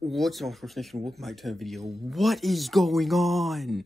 What's up, First Nation? Welcome back to the video. What is going on?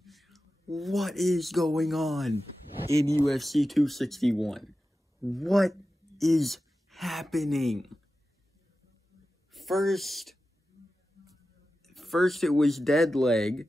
What is going on in UFC 261? What is happening? First, first it was dead leg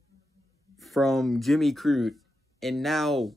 from Jimmy Crute, and now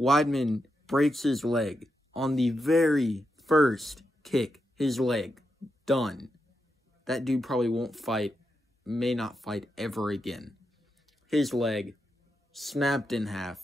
Weidman breaks his leg on the very first kick. His leg done that dude probably won't fight, may not fight ever again. His leg snapped in half,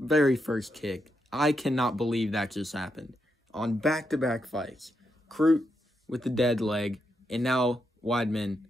very first kick. I cannot believe that just happened. On back to back fights, Crute with the dead leg, and now Weidman,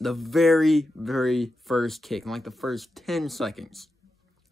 the very, very first kick, in like the first 10 seconds,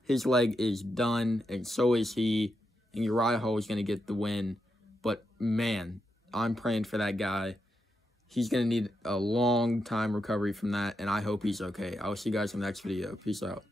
his leg is done, and so is he. And Uriah Hall is going to get the win. But man, I'm praying for that guy he's going to need a long time recovery from that, and I hope he's okay. I'll see you guys in the next video. Peace out.